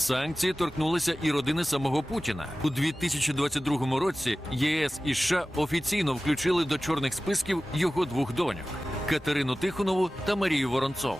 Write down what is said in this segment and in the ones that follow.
Санкції торкнулися і родини самого Путіна. У 2022 році ЄС і США офіційно включили до чорних списків його двох доньок Катерину Тихонову та Марію Воронцову.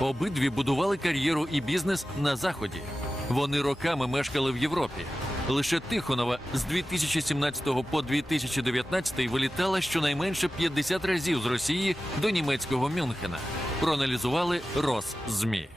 Обидві будували кар'єру і бізнес на заході. Вони роками мешкали в Європі. Лише Тихонова з 2017 по 2019 вилітала щонайменше 50 разів з Росії до німецького Мюнхена. Проаналізували Росзмі.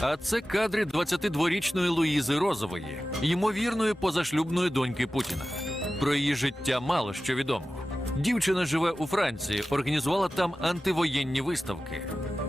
А це кадри 22-річної Луїзи Розової, ймовірної позашлюбної доньки Путіна. Про її життя мало що відомо. Дівчина живе у Франції, організувала там антивоєнні виставки.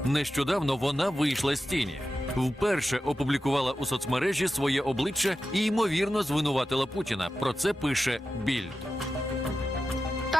Нещодавно вона вийшла з тіні. Вперше опублікувала у соцмережі своє обличчя і ймовірно звинуватила Путіна. Про це пише Більд.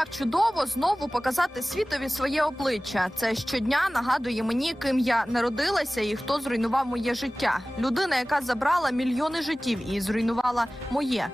Так чудово знову показати світові своє обличчя. Це щодня нагадує мені, ким я народилася і хто зруйнував моє життя. Людина, яка забрала мільйони життів і зруйнувала моє.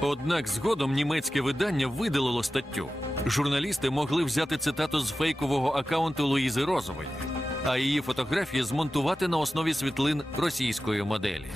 Однак згодом німецьке видання видалило статтю. Журналісти могли взяти цитату з фейкового акаунту Луїзи Розової, а її фотографії змонтувати на основі світлин російської моделі.